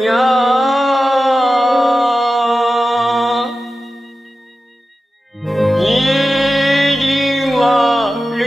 娘，你的话里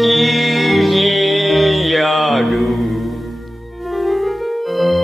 尽是呀路，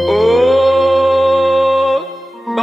我叨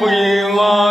为嘛？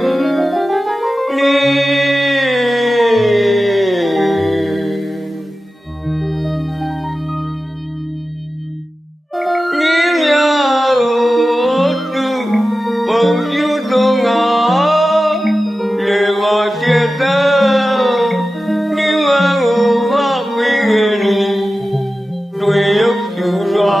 ရွာ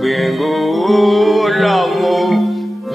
ပင်ကိုလောက်မုံ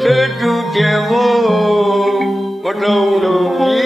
စေတူကျေဝမတုံလို့ဤ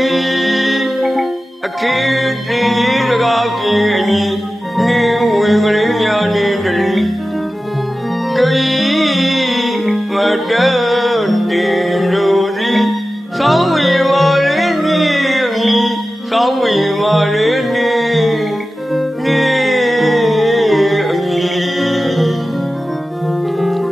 အခင်တည်ရကားပြင်း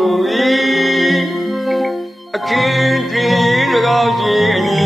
၏အချင်းချင်း၎င်းချင်းအညီ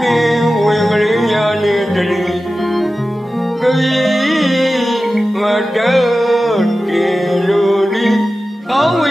နှင်းဝင်ကလေးများနှင့်တည်းကီမတတ်တင်လို့ဒီကောင်းဝ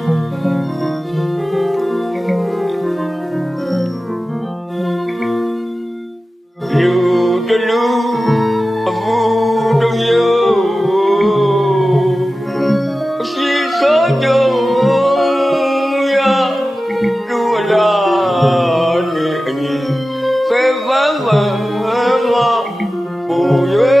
Oh yeah.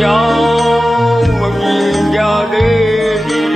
ကြောင်းမမြင်ကြသေးသည်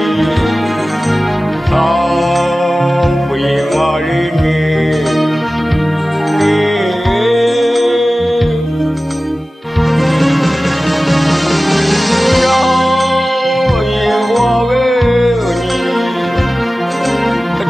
သောပြေမာရီနေ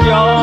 ကြောင်း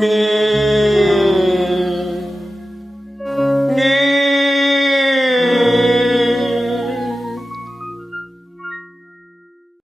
me.